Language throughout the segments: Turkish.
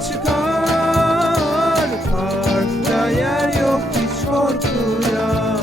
çıkar. Parkta yer yok hiç korkuya.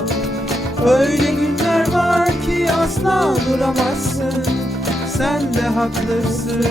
Öyle günler var ki asla duramazsın. Sen de haklısın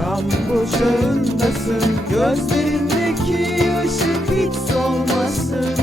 Tam bu çağındasın. Gözlerindeki ışık hiç solmasın.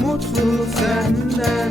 Mutluluk senden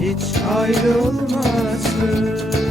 hiç ayrılmasın.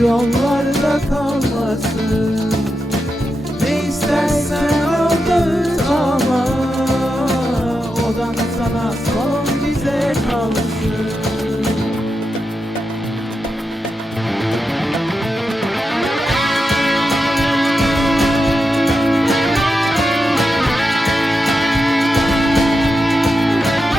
Yollarda kalmasın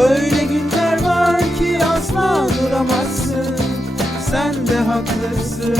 Öyle günler var ki asla duramazsın. Sen de haklısın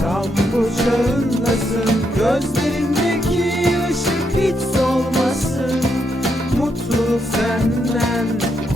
Tam bu çağındasın. Gözlerindeki ışık hiç solmasın. Mutluluk senden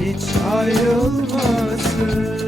hiç ayrılmasın.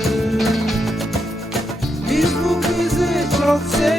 Biz bu kızı çok sevdik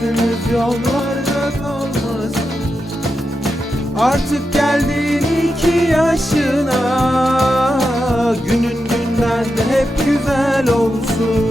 Gözümüz yollarda kalmasın Artık geldin iki yaşına. Günün günden de hep güzel olsun